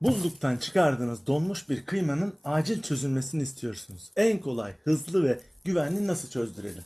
Buzluktan çıkardığınız donmuş bir kıymanın acil çözülmesini istiyorsunuz. En kolay, hızlı ve güvenli nasıl çözdürelim?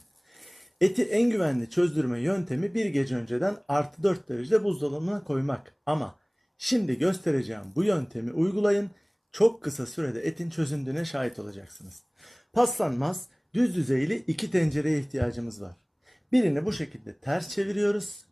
Eti en güvenli çözdürme yöntemi bir gece önceden artı 4 derecede buzdolabına koymak. Ama şimdi göstereceğim bu yöntemi uygulayın. Çok kısa sürede etin çözündüğüne şahit olacaksınız. Paslanmaz, düz yüzeyli iki tencereye ihtiyacımız var. Birini bu şekilde ters çeviriyoruz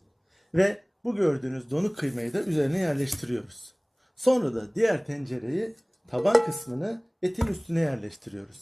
ve bu gördüğünüz donuk kıymayı da üzerine yerleştiriyoruz. Sonra da diğer tencereyi taban kısmını etin üstüne yerleştiriyoruz.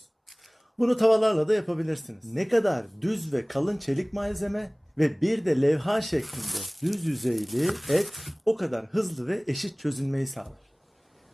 Bunu tavalarla da yapabilirsiniz. Ne kadar düz ve kalın çelik malzeme ve bir de levha şeklinde düz yüzeyli et o kadar hızlı ve eşit çözünmeyi sağlar.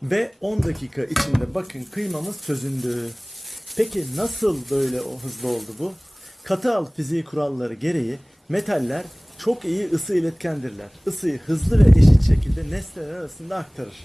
Ve 10 dakika içinde bakın kıymamız çözündü. Peki nasıl böyle o hızlı oldu bu? Katı alt fiziği kuralları gereği metaller çok iyi ısı iletkendirler. Isıyı hızlı ve eşit şekilde nesneler arasında aktarır.